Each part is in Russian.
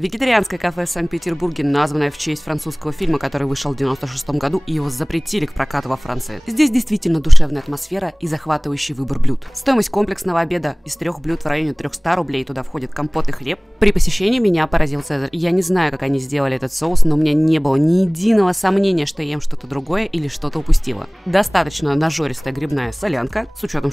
Вегетарианское кафе в Санкт-Петербурге, названное в честь французского фильма, который вышел в 96 году, и его запретили к прокату во Франции. Здесь действительно душевная атмосфера и захватывающий выбор блюд. Стоимость комплексного обеда из трех блюд в районе 300 рублей. Туда входит компот и хлеб. При посещении меня поразил Цезарь. Я не знаю, как они сделали этот соус, но у меня не было ни единого сомнения, что я ем что-то другое или что-то упустила. Достаточно нажористая грибная солянка, с учетом,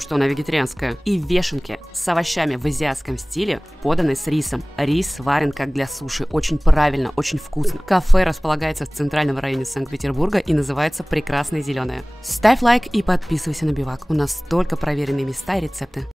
что она вегетарианская, и вешенки с овощами в азиатском стиле, поданные с рисом. Рис варен как для суши. Очень правильно, очень вкусно. Кафе располагается в центральном районе Санкт-Петербурга и называется «Прекрасное зеленое». Ставь лайк и подписывайся на бивак. У нас только проверенные места и рецепты.